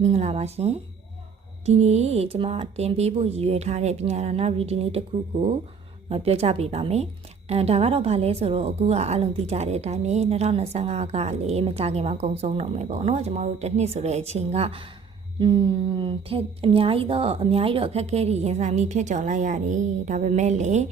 မင်္ဂလာပါရှင်ဒီနေ့ကျွန်မတင်ပေးဖို့ရည်ရွယ်ထားတဲ့ပညာဒါန reading လေးတစ်ခုကိုပြောကြားပေးပါမယ်အဲဒါကတော့ဘာလဲဆိုတော့အခုကအလုံးသိကြတဲ့အတိုင်းပဲ2025ကလည်းမကြခင်မှာကုန်ဆုံးတော့မယ်ပေါ့နော်ကျွန်တော်တို့တစ်နှစ်ဆိုတဲ့အချိန်ကอืมဖြတ်အများကြီးတော့အများကြီးတော့အခက်အခဲတွေရင်ဆိုင်ပြီးဖြတ်ကျော်လိုက်ရတယ်ဒါပေမဲ့လည်း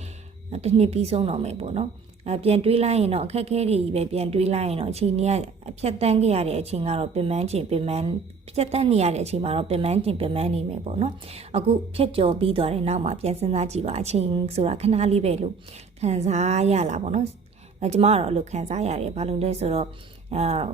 တစ်နှစ်ပြီးဆုံးတော့မယ်ပေါ့နော်အ ပြန်တွေးလိုက်ရင်တော့အခက်အခဲတွေကြီးပဲပြန်တွေးလိုက်ရင်တော့အချိန်ကြီးကအဖြတ်တန်းခဲ့ရတဲ့အချိန်ကတော့ပင်ပန်းချိန်ပင်ပန်းဖြတ်တန်းနေရတဲ့အချိန်မှာတော့ပင်ပန်းချိန်ပင်ပန်းနေမယ်ပေါ့နော်အခုဖြတ်ကျော်ပြီးသွားတဲ့နောက်မှာပြန်စဉ်းစားကြည့်ပါအချိန်ဆိုတာခဏလေးပဲလို့ခံစားရလာပေါ့နော်အဲကျမကတော့အဲ့လိုခံစားရတယ်ဘာလို့လဲဆိုတော့ အာ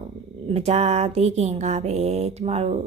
မကြသေးခင်ကပဲကျမတို့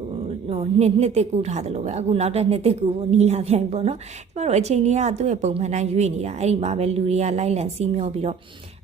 ဟိုနှစ်နှစ်တစ်ကူထားတယ်လို့ပဲအခုနောက်တစ်နှစ်တစ်ကူကိုနီးလာပြန်ပြီပေါ့နော်ကျမတို့အချိန်လေးကသူ့ရဲ့ပုံမှန်တိုင်းရွေ့နေတာအဲ့ဒီမှာပဲလူတွေကလိုက်လံစီးမျောပြီးတော့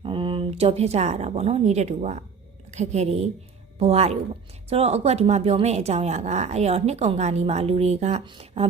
อืมကြော်ဖြတ်ကြရတာပေါ့နော်နေတဲ့တူကအခက်အခဲတွေ ဘဝတွေပေါ့ဆိုတော့အခုကဒီမှာပြောမယ့်အကြောင်းအရာကအဲ့ရောနှစ်ကုန်ကနီးမှာလူတွေက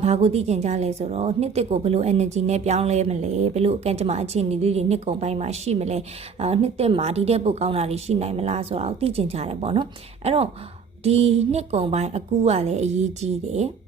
ဘာကိုသိကျင်ကြလဲဆိုတော့နှစ်တစ်ကိုဘယ်လို energy နဲ့ပြောင်းလဲမလဲဘယ်လိုအကန့်အမှာအခြေအနေလေးတွေနှစ်ကုန်ပိုင်းမှာရှိမလဲအာနှစ်တစ်မှာဒီတဲ့ပိုကောင်းတာတွေရှိနိုင်မလားဆိုတော့သိကျင်ကြတယ်ပေါ့နော်အဲ့တော့ဒီနှစ်ကုန်ပိုင်းအကူကလည်းအရေးကြီးတယ်တဲ့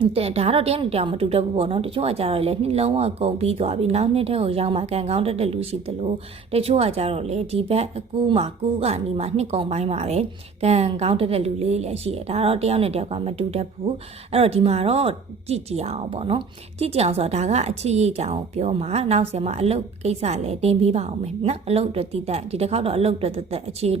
ဒါကတော့တရားနဲ့တရားမတူတတ်ဘူးပေါ့နော်တချို့ကကြတော့လေနှစ်လုံးဝကုန်ပြီးသွားပြီနောက်နှစ်ထက်ကိုရောက်မှကန်ကောင်းတတ်တဲ့လူရှိသလိုတချို့ကကြတော့လေဒီဘက်အကူမှာကူးကနီးမှာနှစ်ကုန်ပိုင်းမှာပဲကန်ကောင်းတတ်တဲ့လူလေးလည်းရှိတယ်ဒါတော့တရားနဲ့တရားကမတူတတ်ဘူးအဲ့တော့ဒီမှာတော့ကြည့်ကြည့်အောင်ပေါ့နော်ကြည့်ကြည့်အောင်ဆိုတော့ဒါကအချစ်ရေးကြအောင်ပြောမှာနောက်ဆင်မှာအလုတ်ကိစ္စလည်းတင်ပေးပါအောင်မယ်နော်အလုတ်အတွက်တည်တက်ဒီတစ်ခေါက်တော့အလုတ်အတွက်တသက်အခြေအ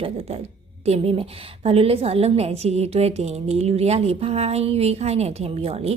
တွက်တသက် တင်ပေးမယ်။ဘာလို့လဲဆိုတော့အလုံးနဲ့အခြေရေးတွဲတင်ဒီလူတွေကလေဖိုင်းရွေးခိုင်းနေထင်ပြီးတော့လေ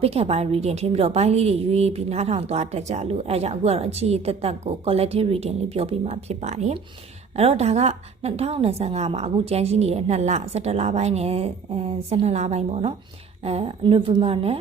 ပိတ်ခတ်ပိုင်း reading ထင်ပြီးတော့ပိုင်းလေးတွေရွေးပြီးနားထောင်သွားတတ်ကြလို့အဲကြောင့်အခုကတော့အခြေရေးတက်တက်ကို collective reading လေးပြောပြမှာဖြစ်ပါတယ်။အဲ့တော့ဒါက2025မှာအခုကြမ်းရှိနေတဲ့2လ17လပိုင်းနဲ့အဲ12လပိုင်းပေါ့နော်။အဲ November နဲ့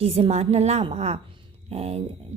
December 2လမှာ အဲ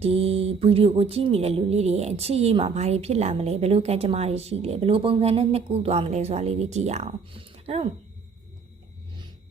ဒီဗီဒီယိုကိုကြည့်မိတဲ့လူလေးတွေရဲ့အချစ်ရေးမှာဘာတွေဖြစ်လာမလဲဘယ်လိုကံကြမ္မာတွေရှိလဲဘယ်လိုပုံစံနဲ့နှစ်ကူးသွားမလဲဆိုတာလေးတွေကြည့်ရအောင်အဲ့တော့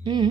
อืม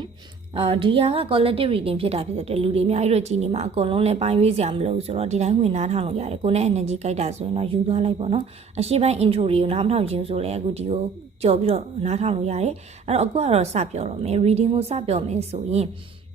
အာဒီဟာက collective reading ဖြစ်တာဖြစ်တဲ့လူတွေအများကြီးတော့ကြည်နေမှာအကုန်လုံးလည်းပိုင်းရွေးစရာမလိုဆိုတော့ဒီတိုင်းဝင်နားထောင်လို့ရတယ်ကိုယ်နဲ့ energy ကြိုက်တာဆိုရင်တော့ယူသွားလိုက်ပေါ့နော်အရှိပိုင်း intro တွေကိုနားမထောင်ခြင်းဆိုလည်းအခုဒီကိုကြော်ပြီးတော့နားထောင်လို့ရတယ်အဲ့တော့အခုကတော့စပြောတော့မယ် reading ကိုစပြောမယ်ဆိုရင်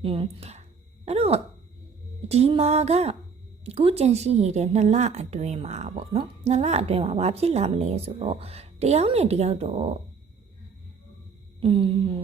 อืมအဲ့တော့ ဒီမှာကအခုကျန်ရှိနေတဲ့နှစ်လအတွင်းမှာပေါ့နော်နှစ်လအတွင်းမှာဘာဖြစ်လာမလဲဆိုတော့တယောက်နဲ့တယောက်တော့อืม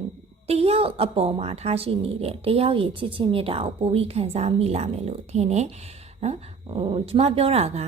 တယောက်အပေါ်မှာထားရှိနေတဲ့တယောက်ရဲ့ချစ်ချင်းမြတ်တာကိုပိုပြီးခံစားမိလာမယ်လို့ထင်တယ်နော်ဟိုကျမပြောတာက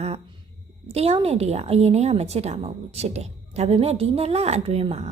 တယောက်နဲ့တယောက်အရင်တည်းကမချစ်တာမဟုတ်ဘူးချစ်တယ်ဒါပေမဲ့ဒီနှစ်လအတွင်းမှာ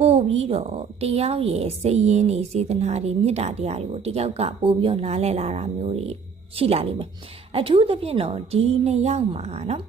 ပို့ပြီးတော့တယောက်ရဲ့စိတ်ရင်းတွေစေတနာတွေမေတ္တာတရားတွေကိုတယောက်ကပို့ပြီးတော့နားလည်လာတာမျိုးတွေရှိလာလိမ့်မယ်အထူးသဖြင့်တော့ဒီနှစ်ယောက်မှာနော်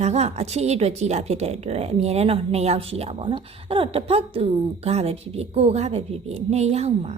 ဒါကအခြေအအတွက်ကြည်တာဖြစ်တဲ့အတွက်အမြဲတမ်းတော့နှစ်ယောက်ရှိတာပေါ့နော်အဲ့တော့တစ်ဖက်သူကပဲဖြစ်ဖြစ်ကိုကပဲဖြစ်ဖြစ်နှစ်ယောက်မှာ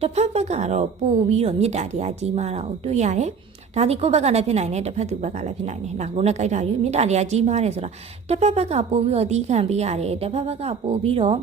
တစ်ဖက်ဘက်ကတော့ပို့ပြီးတော့မေတ္တာတရားကြီးမားတာကိုတွေ့ရတယ်ဒါဒီကိုယ့်ဘက်ကလည်းဖြစ်နိုင်တယ်တစ်ဖက်သူဘက်ကလည်းဖြစ်နိုင်တယ်ဒါကိုနဲ့ကြိုက်တာယူမေတ္တာတရားကြီးမားတယ်ဆိုတာတစ်ဖက်ဘက်ကပို့ပြီးတော့တီးခံပေးရတယ်တစ်ဖက်ဘက်ကပို့ပြီးတော့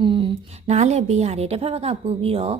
อืมနားလဲပေးရတယ်တစ်ဖက်ဘက်ကပို့ပြီးတော့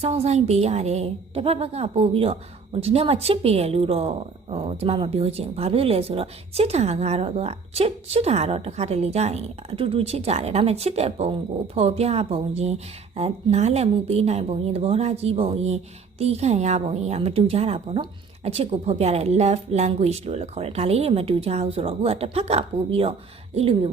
စောင်းဆိုင်ပေးရတယ်တစ်ဖက်ဘက်ကပို့ပြီးတော့ဒီနေ့မှချစ်ပေးတယ်လို့တော့ဟိုကျွန်မမပြောချင်ဘူးဘာဖြစ်လဲဆိုတော့ချစ်တာကတော့သူကချစ်ချစ်တာကတော့တစ်ခါတလေကြာရင်အတူတူချစ်ကြတယ်ဒါပေမဲ့ချစ်တဲ့ပုံကိုဖော်ပြပုံချင်းအဲနားလည်မှုပေးနိုင်ပုံရင်သဘောထားကြီးပုံရင်တီးခံရပုံရင်ကမတူကြတာပေါ့နော် အချစ်ကိုဖော်ပြတဲ့ love language လို့လည်းခေါ်တယ်ဒါလေးတွေမတူကြဘူးဆိုတော့အခုကတစ်ဖက်ကပို့ပြီးတော့အဲ့လိုမျိုး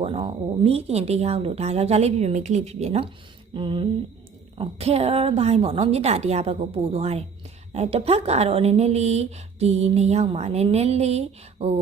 ပေါ့နော်ဟိုမိခင်တရားလို့ဒါယောက်ျားလေးဖြစ်ဖြစ်မိန်းကလေးဖြစ်ဖြစ်နော်อืม care ဘိုင်းပေါ့နော်မေတ္တာတရားဘက်ကိုပို့သွားတယ်အဲတစ်ဖက်ကတော့နည်းနည်းလေးဒီနှစ်ယောက်မှာနည်းနည်းလေးဟို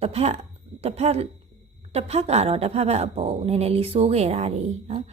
တစ်ဖက်တစ်ဖက်တစ်ဖက်ကတော့တစ်ဖက်ဘက်အပေါ်နည်းနည်းလေးစိုးခဲ့တာဒီနော်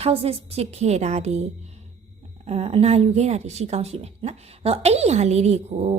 toxic ဖြစ်ခဲ့တာဒီ အနာယူခဲ့တာတွေရှိကောင်းရှိမယ်နော်အဲ့တော့အဲ့ဒီဟာလေးတွေကို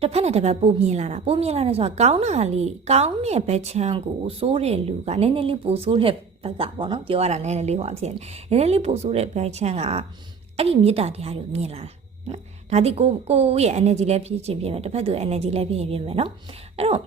တစ်ဖက်နဲ့တစ်ဖက်ပိုမြင်လာတာပိုမြင်လာတယ်ဆိုတာကောင်းတာလေးကောင်းတဲ့ဘက်ချမ်းကိုစိုးတဲ့လူကနည်းနည်းလေးပိုစိုးတဲ့ဘက်ကပေါ့နော်ပြောရတာနည်းနည်းလေးဟောဖြစ်နေနည်းနည်းလေးပိုစိုးတဲ့ဘက်ချမ်းကအဲ့ဒီမေတ္တာတရားတွေကိုမြင်လာတာနော်ဒါဒီကိုကိုရဲ့ energy လည်းဖြစ်ချင်းဖြစ်မယ်တစ်ဖက်သူ energy လည်းဖြစ်ရင်ဖြစ်မယ်နော်အဲ့တော့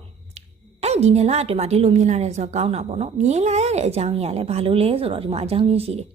အဲ့ဒီနေ့လအတွင်းမှာဒီလိုမြင်လာတယ်ဆိုတော့ကောင်းတာပေါ့နော်မြင်လာရတဲ့အကြောင်းကြီးကလည်းဘာလို့လဲဆိုတော့ဒီမှာအကြောင်းရင်းရှိတယ်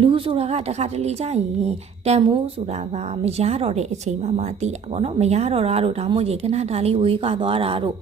လူဆိုတာကတခါတလေကြာရင်တန်မိုးဆိုတာကမရတော့တဲ့အချိန်မှမှသိတာပေါ့နော်မရတော့တာတို့ဒါမှမဟုတ်ရင်ခဏဒါလေးဝေးကသွားတာတို့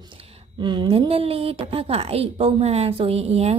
อืมနည်းနည်းလေးတစ်ဖက်ကအဲ့ပုံမှန်ဆိုရင်အရန်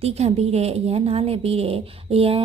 တီးခံပြီးတယ်အရန်နားလဲပြီးတယ်အရန်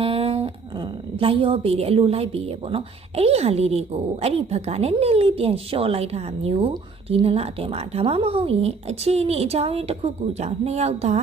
လိုက်ရောပြီးတယ်အလိုလိုက်ပြီးတယ်ပေါ့နော်အဲ့ဒီဟာလေးတွေကိုအဲ့ဒီဘက်ကနည်းနည်းလေးပြန်လျှော့လိုက်တာမျိုးဒီနလအတဲမှာဒါမှမဟုတ်ရင်အခြေအနေအကြောင်းရင်းတစ်ခုခုကြောင့်နှစ်ယောက်သား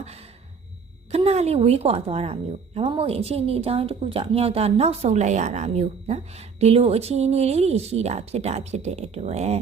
ခဏလေးဝေးကွာသွားတာမျိုးဒါမှမဟုတ်ရင်အခြေအနေအကြောင်းရင်းတစ်ခုကြောင့်နှစ်ယောက်သားနောက်ဆုတ်လိုက်ရတာမျိုးနော်ဒီလိုအခြေအနေလေးတွေရှိတာဖြစ်တာဖြစ်တဲ့အတွက်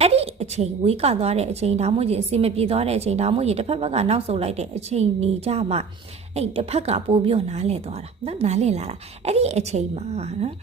အဲ့ဒီအချိန်ဝေးကသွားတဲ့အချိန်ဒါမှမဟုတ်ရင်အစီမပြေသွားတဲ့အချိန်ဒါမှမဟုတ်ရင်တစ်ဖက်ဘက်ကနောက်ဆုတ်လိုက်တဲ့အချိန်หนีကြမှာအဲ့တစ်ဖက်ကပို့ပြီးတော့နားလဲသွားတာနော်နားလဲလာတာအဲ့ဒီအချိန်မှာနော်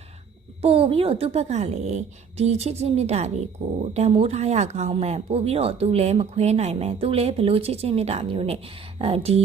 ပို့ပြီးတော့သူ့ဘက်ကလည်းဒီချစ်ချင်းမြတ်တာတွေကိုတန်မိုးထားရကောင်းမှန်ပို့ပြီးတော့သူလည်းမခွဲနိုင်မှန်သူလည်းဘလို့ချစ်ချင်းမြတ်တာမျိုးနဲ့အဲဒီ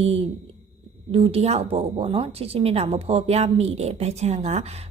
လူတယောက်အပေါ်ပေါ့နော်ချစ်ချင်းမြတ်တာမဖော်ပြမိတဲ့ဗချန်က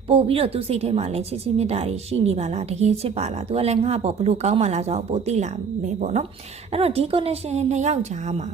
ပို့ပြီးတော့သူ့စိတ်ထဲမှာလည်းချစ်ချင်းမြတ်တာတွေရှိနေပါလားတကယ်ချစ်ပါလားသူကလည်းငါ့အပေါ်ဘလို့ကောင်းမှလားဆိုတော့ပို့သိလာမယ်ပေါ့နော်အဲ့တော့ဒီ connection နှစ်ယောက်ကြားမှာ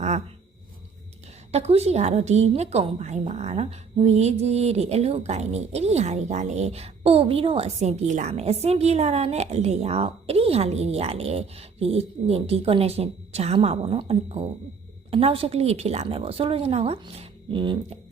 တခုရှိတာတော့ဒီနှစ်ကုံပိုင်းမှာနော်ငွေရေးကြီးတွေအလုတ်ကိုင်းနေအဲ့ဒီဟာတွေကလည်းပို့ပြီးတော့အဆင်ပြေလာမယ်အဆင်ပြေလာတာနဲ့အလျောက်အဲ့ဒီဟာလေးတွေကလည်းဒီဒီ connection ကြားမှာပေါ့နော်ဟိုအနောက်ရှက်ကလေးဖြစ်လာမယ်ပေါ့ဆိုလိုချင်တာကอืม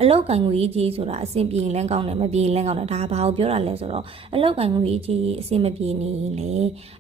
အလောက်ကင်ငွေကြီးဆိုတာအဆင်ပြေရင်လည်းကောင်းတယ်မပြေရင်လည်းကောင်းတယ်ဒါဘာကိုပြောတာလဲဆိုတော့အလောက်ကင်ငွေကြီးအဆင်မပြေနေရင်လေ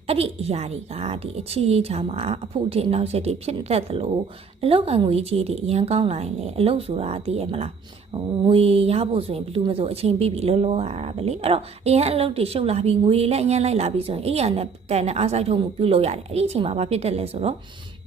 အဲ့ဒီအရာတွေကဒီအချီရေးချာမှာအဖို့အထင်အနောက်ချက်တွေဖြစ်တတ်သလိုအလောက်ကင်ငွေကြီးတွေအရန်ကောင်းလာရင်လေအလောက်ဆိုတာသိရမလားဟိုငွေရဖို့ဆိုရင်ဘယ်လိုမဆိုအချိန်ပြီးပြီလောလောရတာပဲလေအဲ့တော့အရန်အလောက်တွေရှုပ်လာပြီးငွေလည်းအရန်လိုက်လာပြီးဆိုရင်အဲ့ရနဲ့တန်တဲ့အားစိုက်ထုံးမှုပြုလုပ်ရတယ်အဲ့ဒီအချိန်မှာဘာဖြစ်တတ်လဲဆိုတော့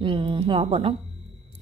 อืมဟိုပါပေါ့နော်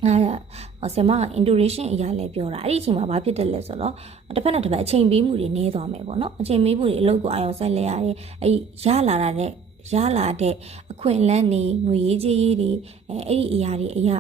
အဲဆင်မက intuition အရာလဲပြောတာအဲ့ဒီအချိန်မှာဘာဖြစ်တယ်လဲဆိုတော့တစ်ဖက်နဲ့တစ်ဖက်အချိန်ပေးမှုတွေနည်းသွားမယ်ပေါ့နော်အချိန်ပေးမှုတွေအလုပ်ကိုအာရုံစိုက်လဲရတယ်အဲ့ရလာတာတဲ့ရလာတဲ့အခွင့်အလန်းတွေငွေရေးကြေးရေးတွေအဲအဲ့ဒီအရာတွေအရာ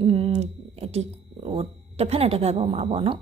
อืมဒီဟိုတစ်ဖက်နဲ့တစ်ဖက်ပေါ်မှာပေါ့နော်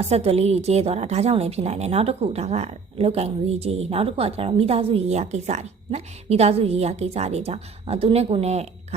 အဆက်သွယ်လေးတွေကျဲသွားတာဒါကြောင့်လည်းဖြစ်နိုင်တယ်နောက်တစ်ခုဒါကလောက်ကင်ငွေကြီးနောက်တစ်ခုကကျတော့မိသားစုရေးရကိစ္စတွေနော်မိသားစုရေးရကိစ္စတွေကြောင့်သူနဲ့ကိုနဲ့က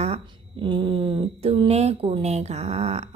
อืมသူနဲ့ကိုနဲ့က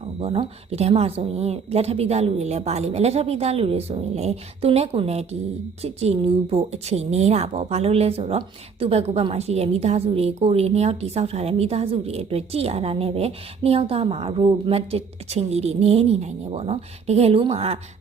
ဟိုပေါ့နော်ဒီထဲမှာဆိုရင်လက်ထပ်ပိသားလူတွေလည်းပါလိမ့်မယ်လက်ထပ်ပိသားလူတွေဆိုရင်လည်းသူနဲ့ကိုနဲ့ဒီချစ်ကြည်နူးဖို့အချိန်နေတာပေါ့ဘာလို့လဲဆိုတော့သူ့ဘက်ကိုဘက်မှာရှိတဲ့မိသားစုတွေကိုတွေနှစ်ယောက်တိဆောက်ထားတဲ့မိသားစုတွေအတွက်ကြည်ရတာနဲ့ပဲနှစ်ယောက်သားမှာ romantic အချိန်လေးတွေနည်းနေနိုင်တယ်ပေါ့နော်တကယ်လို့မှ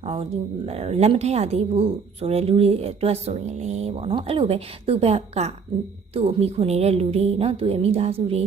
ဟိုဒီလက်မထက်ရသေးဘူးဆိုတော့လူတွေအတွက်ဆိုရင်လေပေါ့နော်အဲ့လိုပဲသူ့ဘက်ကသူ့ကိုမိခွန်နေတဲ့လူတွေเนาะသူ့ရဲ့မိသားစုတွေ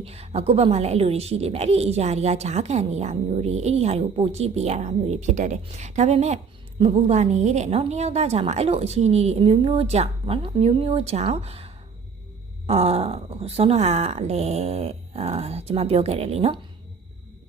ကိုယ့်ဘက်မှာ ာမှာလည်းအဲ့လိုတွေရှိနေမယ်အဲ့ဒီအရာတွေကကြားခံနေတာမျိုးတွေအဲ့ဒီဟာတွေကိုပိုကြည့်ပေးရတာမျိုးတွေဖြစ်တတ်တယ်ဒါပေမဲ့မပူပါနဲ့တဲ့နော်နှစ်ယောက်သားကြာမှာအဲ့လိုအခြေအနေတွေအမျိုးမျိုးကြောင့်နော်အမျိုးမျိုးကြောင့်အာဆွမ်းနာလည်းအာကျွန်မပြောခဲ့တယ်လीနော်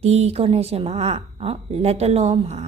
ဒီ connection မှာနော်လက်တလုံးမှာ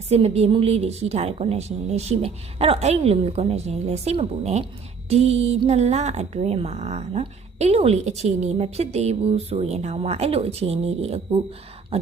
အစင်မပြေမှုလေးတွေရှိထားတဲ့ connection လေးရှိမယ်အဲ့တော့အဲ့ဒီလိုမျိုး connection လေးစိတ်မပူနဲ့ဒီနှစ်လအတွင်းမှာနော် အဲ့လိုလေးအခြေအနေမဖြစ်သေးဘူးဆိုရင်တော့မှအဲ့လိုအခြေအနေတွေအခု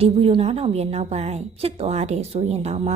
ဒီဗီဒီယိုနားထောင်ပြီးနောက်ပိုင်းဖြစ်သွားတယ်ဆိုရင်တော့မှ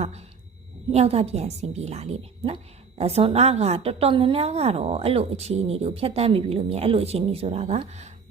မြောက်သားပြန်ဆင်ပြေလာလိမ့်မယ်နော်အစောနာကတော်တော်များများကတော့အဲ့လိုအခြေအနေတွေကိုဖျက်ဆီးမိပြီလို့မြင်အဲ့လိုအခြေအနေဆိုတာက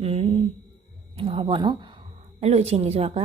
อืมဟောပေါ့နော်အဲ့လိုအခြေအနေဆိုတာက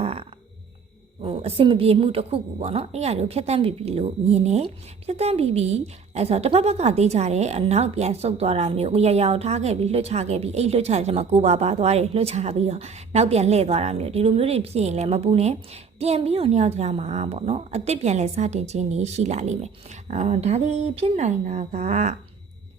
ဟိုအစင်မပြေမှုတစ်ခုခုပေါ့နော်အဲ့ရလို့ဖြတ်တန်းပြီးပြီလို့မြင်တယ်ဖြတ်တန်းပြီးပြီအဲဆိုတစ်ဖက်ဘက်ကသေးကြတယ်အနောက်ပြန်ဆုတ်သွားတာမျိုးရရအောင်ထားခဲ့ပြီးလွှတ်ချခဲ့ပြီးအဲ့လွှတ်ချတဲ့ချိန်မှာကိုပါပါသွားတယ်လွှတ်ချပြီးတော့နောက်ပြန်လှည့်သွားတာမျိုးဒီလိုမျိုးတွေဖြစ်ရင်လည်းမပူနဲ့ပြန်ပြီးတော့နှစ်ယောက်ကြားမှာပေါ့နော်အစ်စ်ပြန်လဲစတင်ခြင်းနေရှိလာလိမ့်မယ်အာဒါတွေဖြစ်နိုင်တာက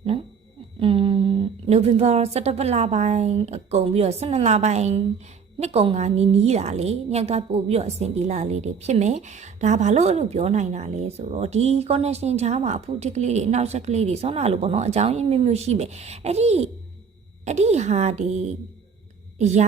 နော်อืม November 17လပိုင်းအကုန်ပြီးတော့12လပိုင်း နှစ်ကုံကနီးနီးတာလေညောက်သားပို့ပြီးတော့အဆင်ပြေလာလေးတွေဖြစ်မယ်ဒါဘာလို့အဲ့လိုပြောနိုင်တာလဲဆိုတော့ဒီ connection ချားမှာအဖုတစ်ကလေးတွေအနောက်ချက်ကလေးတွေစောနာလို့ပေါ့နော်အကြောင်းရင်းမျိုးမျိုးရှိမယ်အဲ့ဒီအဲ့ဒီဟာဒီရ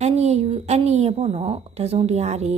အန်ရီယူအန်ရီပေါ့နော်တစုံတရားတွေ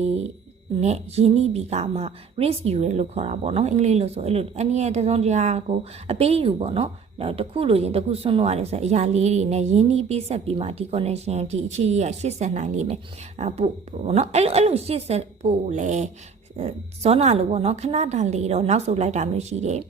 နဲ့ရင်းနှီးပြီးကမှ risk ယူရလို့ခေါ်တာပေါ့နော်အင်္ဂလိပ်လို့ဆိုအဲ့လိုအန်ရီရဲ့တစုံတရားကိုအပေးယူပေါ့နော် တခုလိုရင်တခုဆွန့်လို့ရတယ်ဆိုအရာလေးတွေနဲ့ရင်းနှီးပေးဆက်ပြီးမှဒီ connection ဒီအခြေရရှစ်ဆက်နိုင်လိမ့်မယ်အပို့ပေါ့နော်အဲ့လိုအဲ့လိုရှစ်ဆက်ပို့လဲဇောနာလို့ပေါ့နော်ခဏတာလေးတော့နောက်ဆုတ်လိုက်တာမျိုးရှိတယ်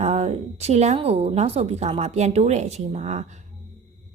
အာခြေလန်းကိုနောက်ဆုတ်ပြီးကမှပြန်တိုးတဲ့အချိန်မှာ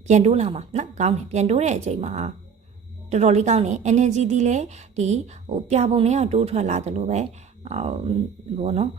ပြန်တိုးလာမှာနော်ကောင်းတယ်ပြန်တိုးတဲ့အချိန်မှာတော်တော်လေးကောင်းတယ် energy ဒီလဲဒီဟိုပြပုံတွေကတိုးထွက်လာတယ်လို့ပဲအော်ဘောနော်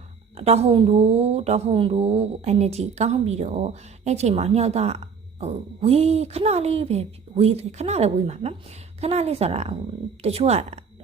တဟုန်တို့တဟုန်တို့ energy ကောင်းပြီးတော့အဲ့ချိန်မှာနှစ်ယောက်သားဟိုဝေးခဏလေးပဲဝေးခဏပဲဝေးမှာနော်ခဏလေးဆိုတာဟိုတချို့က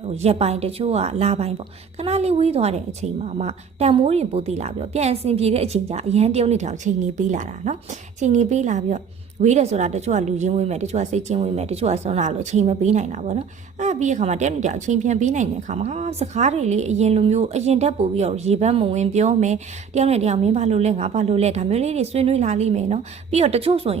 ဟိုရက်ပိုင်းတချို့ကလာပိုင်းပေါ့ခဏလေးဝေးသွားတဲ့အချိန်မှာမှတန်မိုးတွေပိုးသေးလာပြီးတော့ပြန်အဆင်ပြေတဲ့အချိန်ကျအရန်တယောက်နှစ်တောင်ချိန်နေပေးလာတာနော်ချိန်နေပေးလာပြီးတော့ ဝေးတယ်ဆိုတာတချို့ကလူချင်းဝေးမယ်တချို့ကစိတ်ချင်းဝေးမယ်တချို့ကဆွမ်းလာလို့အချိန်မပေးနိုင်တာပေါ့နော်အဲ့ဒါပြီးတဲ့ခါမှာတယောက်နှစ်တောင်အချိန်ပြန်ပေးနိုင်တဲ့အခါမှာဟာစကားတွေလေအရင်လိုမျိုးအရင်တက်ပို့ပြီးတော့ရေပန်းမဝင်ပြောမယ်တယောက်နဲ့တယောက်မင်းဘာလို့လဲငါဘာလို့လဲဒါမျိုးလေးတွေဆွေးနွေးလာလိမ့်မယ်နော်ပြီးတော့တချို့ဆိုရ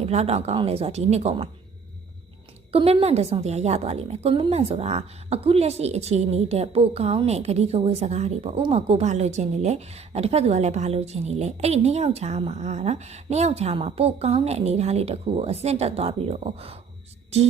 င်ဘယ်လောက်တောင်ကောင်းလဲဆိုတာဒီနှစ်ကောမှာ commitment တစ်စုံတရာရသွားလိမ့်မယ် commitment ဆိုတာအခုလက်ရှိအခြေအနေတဲ့ပိုကောင်းတဲ့ဂတိကဝေစကားတွေပေါ့ဥပမာကိုဘာလို့ခြင်းနေလဲတစ်ဖက်သူကလည်းဘာလို့ခြင်းနေလဲအဲ့ဒီနှစ်ယောက်ချားမှာနော်နှစ်ယောက်ချားမှာပိုကောင်းတဲ့အနေအထားလေးတစ်ခုကိုအဆင့်တက်သွားပြီးတော့ဒီ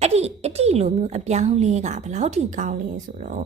အဲ့ဒီအဲ့ဒီလိုမျိုးအပြောင်းလဲကဘယ်လောက်ထိကောင်းလဲဆိုတော့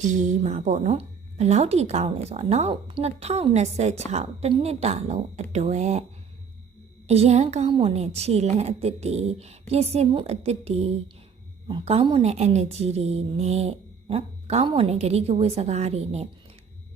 ဒီမှာပေါ့နော်ဘယ်လောက်ထိကောင်းလဲဆိုတော့နောက်2026တစ်နှစ်တာလုံးအတွက် အရန်ကောင်းမွန်တဲ့ခြေလမ်းအသစ်တွေပြင်ဆင်မှုအသစ်တွေဟောကောင်းမွန်တဲ့ energy တွေနဲ့နော်ကောင်းမွန်တဲ့ဂတိကဝေစကားတွေနဲ့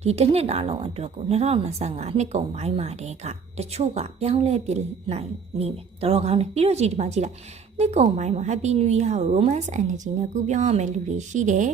ဒီတစ်နှစ်တာလုံးအတွက်ကို2025နှစ်ကုန်ပိုင်းမှာတည်းကတချို့ကပြောင်းလဲပြင်နိုင်နေမယ်တော်တော်ကောင်းတယ်ပြီးတော့ကြည့်ဒီမှာကြည့်လိုက်နှစ်ကုန်ပိုင်းမှာ Happy New Year ကို Romance Energy နဲ့ကူးပြောင်းရမယ့်လူတွေရှိတယ်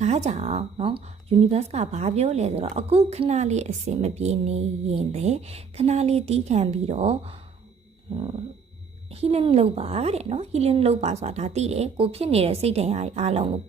ဒါကြောင့်နော် universe ကဘာပြောလဲဆိုတော့အခုခဏလေးအစင်မပြေနေရင်လေခဏလေးတီးခံပြီးတော့ဟို healing လုပ်ပါတဲ့နော် healing လုပ်ပါဆိုတာဒါသိတယ်ကိုဖြစ်နေတဲ့စိတ်ဒဏ်ရာတွေအားလုံးကို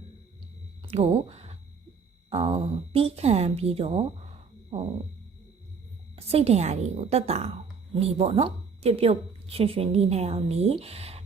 ကိုအော်ပြီးခံပြီးတော့ဟိုစိတ်ဒဏ်ရာတွေကိုတတ်တာနေပေါ့နော်ပြပြရှင်ရှင်နေနိုင်အောင်နေ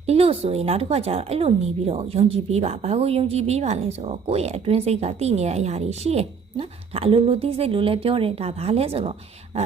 အဲ့လိုဆိုရင်နောက်တစ်ခါကျတော့အဲ့လိုနေပြီးတော့ယုံကြည်ပေးပါဘာကိုယုံကြည်ပေးပါလဲဆိုတော့ကိုယ့်ရဲ့အတွင်းစိတ်ကတည်နေတဲ့အရာတွေရှိတယ်နော်ဒါအလိုလိုသိစိတ်လို့လည်းပြောတယ်ဒါဘာလဲဆိုတော့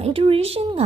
intuition က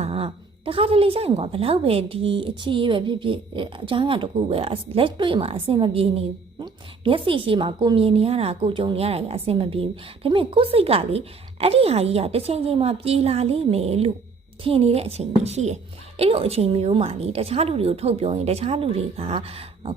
တခါတလေကျရင်ကွာဘလောက်ပဲဒီအချီရေးပဲဖြစ်ဖြစ်အကြောင်းအရာတစ်ခုပဲလက်တွေ့မှာအဆင်မပြေနေဘူးမျက်စိရှိမှာကိုမြင်နေရတာကိုကြုံနေရတာကအဆင်မပြေဘူးဒါပေမဲ့ကိုယ်စိတ်ကလေအဲ့ဒီဟာကြီးကတစ်ချိန်ချိန်မှာပြေလာလိမ့်မယ်လို့ထင်နေတဲ့အချိန်ကြီးရှိတယ်အဲ့လိုအချိန်မျိုးမှာလေတခြားလူတွေကိုထုတ်ပြောရင်တခြားလူတွေက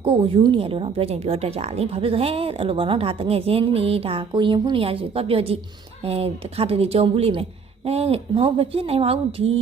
ကိုယ်ကိုယူနေရလို့တော့ပြောချင်ပြောတတ်ကြတယ်ဘာဖြစ်လို့ဟဲ့အဲ့လိုပေါ့နော်ဒါတငယ်ချင်းနေဒါကိုရင်ဖွင့်နေရဆိုတော့ပြောကြည့်အဲတခါတလေကြုံဘူးလိမ့်မယ် အဲမဟုတ်မဖြစ်နိုင်ပါဘူးဒီ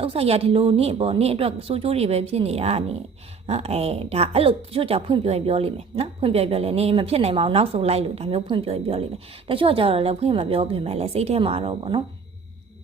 ဥစ္စာရဒီလိုနင့်ပေါ့နင့်အတွက်စိုးကျိုးတွေပဲဖြစ်နေတာနင့်နော်အဲဒါအဲ့လိုတချို့ကြောင့်ဖွင့်ပြောရင်ပြောလိမ့်မယ်နော်ဖွင့်ပြောပြောလဲနင့်မဖြစ်နိုင်ပါဘူးနောက်ဆုံးလိုက်လို့ဒါမျိုးဖွင့်ပြောရင်ပြောလိမ့်မယ်တချို့ကြောင့်လည်းဖွင့်မပြောပြင်မဲ့လဲစိတ်ထဲမှာတော့ပေါ့နော်อืม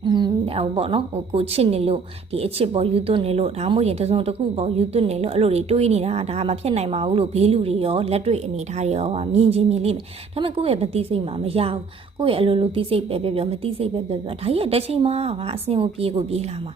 ဟိုပေါ့နော်ဟိုကိုချစ်နေလို့ဒီအချစ်ပေါ်ယူသွနေလို့ဒါမှမဟုတ်ရင်တစုံတစ်ခုပေါ်ယူသွနေလို့အဲ့လိုတွေတွေးနေတာဒါမှဖြစ်နိုင်မှာဘူးလို့ဘေးလူတွေရောလက်တွေ့အနေထားတွေရောမြင်ချင်းမြင်လိမ့်မယ်ဒါပေမဲ့ကိုယ့်ရဲ့မသိစိတ်မှာမရဘူးကိုယ့်ရဲ့အလိုလိုသိစိတ်ပဲပြောပြောမသိစိတ်ပဲပြောပြောဒါကြီးကတစ်ချိန်မှာငါအစင်ကိုပြေးကိုပြေးလာမှာ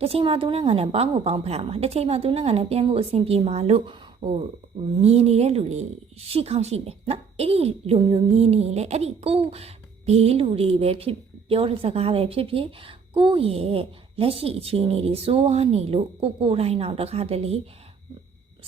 တစ်ချိန်မှာသူနဲ့ငါနဲ့ပေါင်းကိုပေါင်းဖက်ရမှာတစ်ချိန်မှာသူနဲ့ငါနဲ့ပြန်ကိုအစင်ပြေးမှာလို့ဟိုမြင်နေတဲ့လူတွေရှိခေါင်းရှိမယ်နော်အဲ့ဒီလူမျိုးမြင်နေလေအဲ့ဒီကိုဘေးလူတွေပဲဖြစ် ပြောတဲ့စကားပဲဖြစ်ဖြစ်ကိုယ့်ရဲ့လက်ရှိအခြေအနေတွေစိုးဝါးနေလို့ကိုကိုယ်တိုင်းတော့တခါတလေ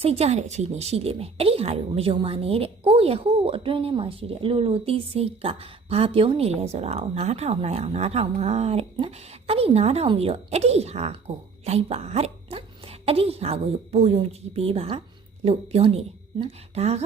စိတ်ကြတဲ့အခြေအနေရှိလိမ့်မယ်အဲ့ဒီဟာတွေကိုမယုံပါနဲ့တဲ့ကိုယ့်ရဲ့ဟိုးအတွင်းထဲမှာရှိတဲ့အလိုလိုသိစိတ်ကဘာပြောနေလဲဆိုတာကိုနားထောင်နိုင်အောင်နားထောင်ပါတဲ့နော်အဲ့ဒီနားထောင်ပြီးတော့အဲ့ဒီဟာကိုလိုက်ပါတဲ့နော်အဲ့ဒီဟာကိုပိုယုံကြည်ပေးပါလို့ပြောနေတယ်နော်ဒါက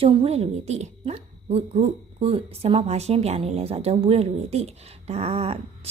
ကြုံဘူးတဲ့လူတွေသိတယ်နော်ခုခု ခုဆင်မဘာရှင်းပြနေလဲဆိုတော့ကြုံဘူးတဲ့လူတွေသိတယ်ဒါ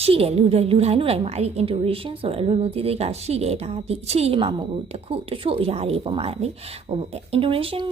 ရှိတယ်လူတွေလူတိုင်းလူတိုင်းမှာအဲ့ဒီ intuition ဆိုတော့အလိုလိုသိသိကရှိတယ်ဒါဒီအခြေအမှမဟုတ်ဘူးတခုတချို့အရာတွေပုံမှန်လေဟို intuition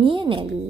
မြင့်တယ်လူ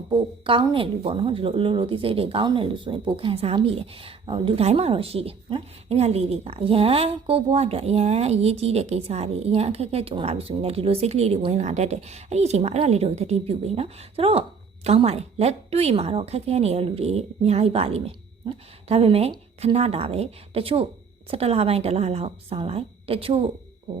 ပိုကောင်းတယ်လူပေါ့နော်ဒီလိုအလိုလိုသိစိတ်တွေကောင်းတယ်လူဆိုရင်ပိုခံစားမိတယ်ဟိုလူတိုင်းမှာတော့ရှိတယ်နော်အများလေးတွေကအရန်ကိုဘွားအတွက်အရန်အရေးကြီးတဲ့ကိစ္စတွေအရန်အခက်အခဲကြုံလာပြီဆိုရင်ဒီလိုစိတ်ကလေးတွေဝင်လာတတ်တယ်အဲ့ဒီအချိန်မှာအဲ့ဒါလေးတွေကိုသတိပြုပေးနော်ဆိုတော့ ကောင်းပါတယ်လက်တွေ့မှာတော့ခက်ခဲနေတဲ့လူတွေအများကြီးပါလိမ့်မယ်နော်ဒါပေမဲ့ခဏတာပဲတချို့17လပိုင်းတစ်လလောက်စောင့်လိုက်တချို့ဟို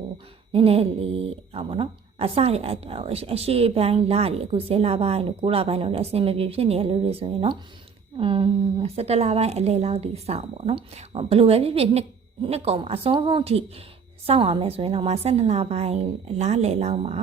နည်းနည်းလေးဟောပေါ့နော်အစရအရှိပိုင်းလာတွေအခု10လပိုင်းတို့9လပိုင်းတို့လည်းအဆင်မပြေဖြစ်နေတဲ့လူတွေဆိုရင်နော်อืม17လပိုင်းအလဲလောက်ဒီစောင့်ပေါ့နော်ဘယ်လိုပဲဖြစ်ဖြစ်နှစ်နှစ်ကောင်မှာအဆုံးဆုံးထိစောင့်ရမယ်ဆိုရင်တော့မှ12လပိုင်းလားလေလောက်မှာ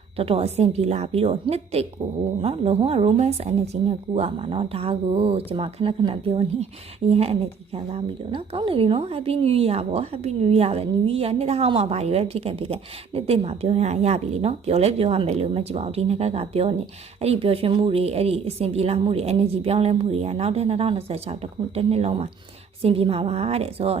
တော်တော်အဆင်ပြေလာပြီးတော့နှစ်တစ်ကိုเนาะလောက romance energy နဲ့ကူရမှာเนาะဒါကိုကျွန်မခဏခဏပြောနေအရင် energy ခံစားမိလို့เนาะကောင်းတယ်လေเนาะ happy new year ပေါ့ happy new year ပဲ new year နှစ်တစ်ဟောင်းမှာဘာတွေပဲဖြစ်ခဲ့ဖြစ်ခဲ့နှစ်တစ်မှာပြောရရပြီလေเนาะပြောလဲပြောရမယ်လို့မကြည့်ပါဘူးဒီနှစ်ကကပြောနေအဲ့ဒီပျော်ရွှင်မှုတွေအဲ့ဒီအဆင်ပြေလာမှုတွေ energy ပြောင်းလဲမှုတွေကနောက်တဲ့2026တခုတစ်နှစ်လုံးမှာအဆင်ပြေမှာပါတဲ့ဆိုတော့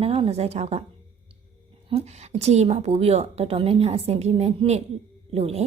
2026ကအခြေမှာပို့ပြီးတော့တော်တော်များများအဆင်ပြေမဲ့နှစ် လို့လေ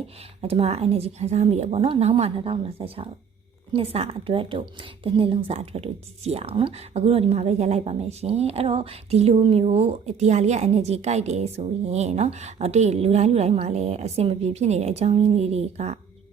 ကျွန်မ energy ခံစားမိတယ်ပေါ့နော်နောက်မှ2026နှစ်စာအတွက်တို့တစ်နှစ်လုံးစာအတွက်တို့ကြည့်ကြည့်အောင်နော်အခုတော့ဒီမှာပဲရက်လိုက်ပါမယ်ရှင်အဲ့တော့ဒီလိုမျိုးဒီဟာလေးက energy ကြိုက်တယ်ဆိုရင်နော်အတေးလူတိုင်းလူတိုင်းမှာလည်းအဆင်မပြေဖြစ်နေတဲ့အကြောင်းရင်းလေးတွေက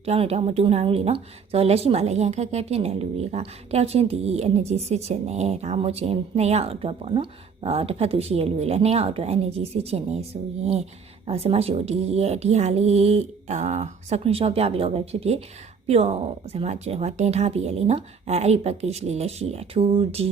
တယောက်နဲ့တယောက်မတူနိုင်ဘူးလीနော်ဆိုတော့လက်ရှိမှာလည်းရန်ခက်ခဲဖြစ်နေလူတွေကတယောက်ချင်းဒီ energy စစ်ချင်တယ်ဒါမှမဟုတ်ချင်းနှစ်ယောက်အတွက်ပေါ့နော်အာတစ်ဖက်သူရှိရလူတွေလည်းနှစ်ယောက်အတွက် energy စစ်ချင်နေဆိုရင် အာစမရှိကိုဒီရဲ့ဒီဟာလေးအာ screenshot ပြပြီးတော့ပဲဖြစ်ဖြစ်ပြီးတော့ဇမဟိုတင်ထားပြီးရလေနော်အဲအဲ့ဒီ package လေးလည်းရှိတယ်အထူးဒီ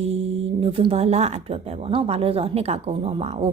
November လအတွက်ပဲပေါ့နော်ဘာလို့လဲဆိုတော့နှစ်ကကုန်တော့မှာ哦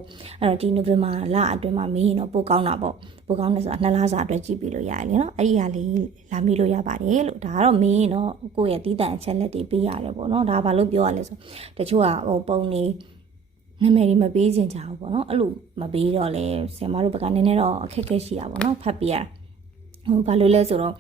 အဲ့တော့ဒီ November လအတွင်းမှာမေးရင်တော့ပိုကောင်းတာပေါ့ပိုကောင်းတယ်ဆိုတာနှစ်လစာအတွက်ကြည့်ပြီးလို့ရတယ်လေနော်အဲ့ဒီဟာလေးလာမေးလို့ရပါတယ်လို့ဒါကတော့မေးရင်တော့ကိုယ့်ရဲ့တီးတန်အချက်လက်တွေပေးရတယ်ပေါ့နော်ဒါဘာလို့ပြောရလဲဆိုတချို့ကဟိုပုံနေ နာမည်တွေမပေးချင်ကြဘူးပေါ့နော်အဲ့လိုမပေးတော့လေဆင်မတို့ဘက်ကနည်းနည်းတော့အခက်အခဲရှိတာပေါ့နော်ဖတ်ပြရဟိုဘာလို့လဲဆိုတော့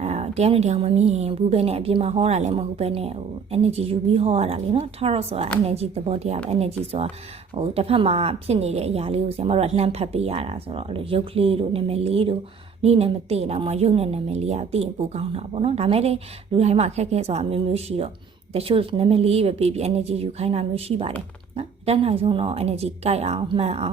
အဲတရားနဲ့တရားမမြင်ရင်ဘူးပဲနဲ့အပြင်မှာဟောတာလည်းမဟုတ်ပဲနဲ့ဟို energy ယူပြီးဟောရတာလေနော် tarot ဆိုတာ energy သဘောတရားပဲ energy ဆိုတာဟိုတစ်ဖက်မှာဖြစ်နေတဲ့အရာလေးကိုဆင်မတို့ကလှမ်းဖတ်ပေးရတာဆိုတော့အဲ့လိုရုပ်ကလေးတို့နာမည်လေးတို့နေနဲ့မသိတော့မှရုပ်နဲ့နာမည်လေးကသိရင်ပိုကောင်းတာပေါ့နော်ဒါမဲ့လေလူတိုင်းမှာခက်ခဲဆိုတာမျိုးမျိုးရှိတော့တချို့နာမည်လေးပဲပေးပြီး energy ယူခိုင်းတာမျိုးရှိပါတယ် နော်အတတ်နိုင်ဆုံးတော့ energy ကြိုက်အောင်မှန်အော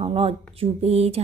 င်တော့ယူပေးကြ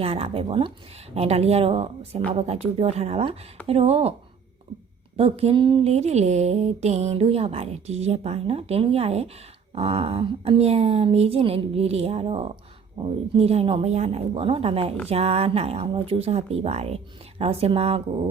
ရတာပဲပေါ့နော်အဲဒါလေးကတော့ဆင်မဘက်ကကြိုးပြောထားတာပါအဲ့တော့ဘကင်းလေးတွေလည်းတင်လို့ရပါတယ်ဒီရက်ပိုင်းနော်တင်လို့ရတယ်အာအမြန်မေးခြင်းတဲ့လူလေးတွေကတော့ဟိုနေ့တိုင်းတော့မရနိုင်ဘူးပေါ့နော်ဒါပေမဲ့ရနိုင်အောင်တော့ကြိုးစားပေးပါတယ်အဲ့တော့ဆင်မကို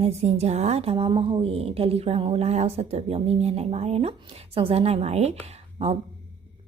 Messenger ဒါမှမဟုတ်ရင် Telegram ကိုလာရောက်ဆက်သွယ်ပြီးတော့မေးမြန်းနိုင်ပါတယ်နော်စုံစမ်းနိုင်ပါတယ်ဟော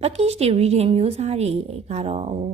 package တွေ reading မျိုးစားတွေကတော့ဟို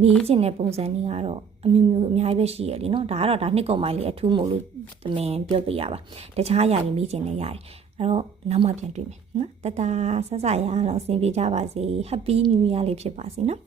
မေးခြင်းတဲ့ပုံစံတွေကတော့အမျိုးမျိုးအများကြီးပဲရှိရလေနော်ဒါကတော့ဒါနှစ်ကုန်ပိုင်းလေးအထူးမို့လို့သမင်ပြောပြရပါတခြားအရာတွေမေးခြင်းလည်းရတယ်အဲ့တော့နောက်မှပြန်တွေ့မယ်နော်တတဆဆရအောင်အဆင်ပြေကြပါစေ happy new year လေးဖြစ်ပါစေနော်